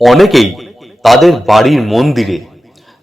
অনেকেই তাদের বাড়ির মন্দিরে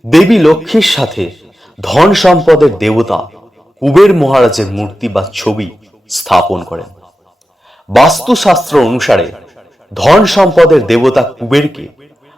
দেবী লক্ষ্মীর সাথে ধন সম্পদের দেবতা, কুবের মহারাজের মূর্তি বা ছবি স্থাপন করেন। বাস্তুশাস্ত্র অনুসারে ধন সম্পদের দেবতা কুবেরকে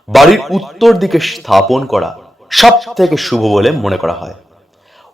বাড়ির উত্তর দিকে স্থাপন করা সব থেকে শুভ বলে মনে করা হয়।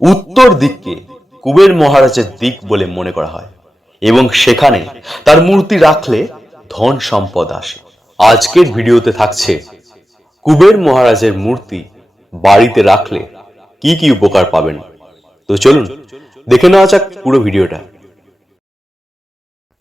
উত্তর দিককে কুবের মহারাজের দিক বলে মনে করা হয় এবং সেখানে তার মূর্তি রাখলে ধন সম্পদ আসে। আজকের ভিডিওতে থাকছে কুবের মহারাজের মূর্তি বাড়িতে রাখলে কি কি উপকার পাবেন? তো চলুন, দেখে নেওয়া যাক পুরো ভিডিওটা।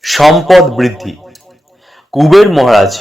সম্পদ বৃদ্ধি। কুবের মহারাজ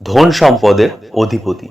ধন সম্পদের অধিপতি।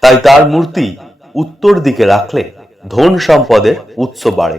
তাই তার মূর্তি উত্তর দিকে রাখলে ধন সম্পদের উৎস বাড়ে।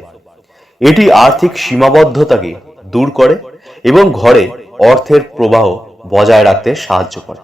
এটি আর্থিক সীমাবদ্ধতাকে দূর করে এবং ঘরে অর্থের প্রবাহ বজায় রাখতে সাহায্য করে।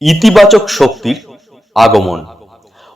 ইতিবাচক শক্তির আগমন।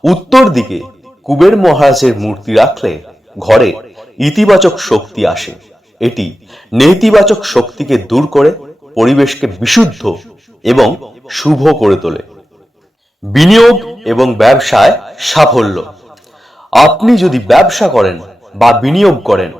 উত্তর দিকে কুবের মহারাজের মূর্তি রাখলে ঘরে ইতিবাচক শক্তি আসে। এটি নেতিবাচক শক্তিকে দূর করে, পরিবেশকে বিশুদ্ধ এবং শুভ করে তোলে। বিনিয়োগ এবং ব্যবসায় সাফল্য। আপনি যদি ব্যবসা করেন বা বিনিয়োগ করেন,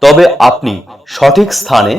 তবে আপনি সঠিক স্থানে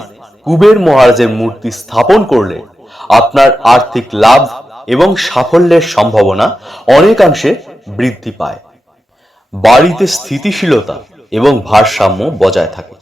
কুবের মহারাজের মূর্তি স্থাপন করলে আপনার আর্থিক লাভ এবং সাফল্যের সম্ভাবনা অনেকাংশে বৃদ্ধি পায়। বাড়িতে স্থিতিশীলতা এবং ভারসাম্য বজায় থাকে।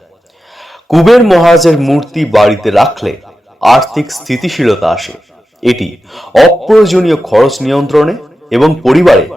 কুবের মহারাজের মূর্তি বাড়িতে রাখলে আর্থিক স্থিতিশীলতা আসে। এটি অপ্রয়োজনীয় খরচ নিয়ন্ত্রণে এবং পরিবারে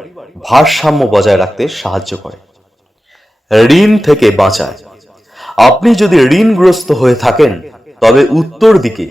ভারসাম্য বজায় রাখতে সাহায্য করে। ঋণ থেকে বাঁচায়। আপনি যদি ঋণগ্রস্ত হয়ে থাকেন তবে উত্তর দিকে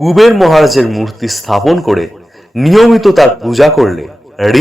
কুবের মহারাজের মূর্তি স্থাপন করে নিয়মিত তার পূজা করলে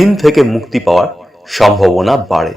ঋণ থেকে মুক্তি পাওয়ার সম্ভাবনা বাড়ে।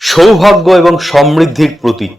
সৌভাগ্য এবং সমৃদ্ধির প্রতীক।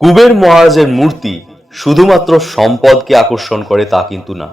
কুবের মহারাজের মূর্তি শুধুমাত্র সম্পদকে আকর্ষণ করে তা কিন্তু না,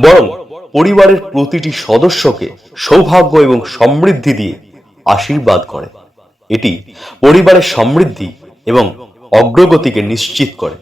বরং পরিবারের প্রতিটি সদস্যকে সৌভাগ্য এবং সমৃদ্ধি দিয়ে আশীর্বাদ করে। এটি পরিবারের সমৃদ্ধি এবং অগ্রগতিকে নিশ্চিত করে।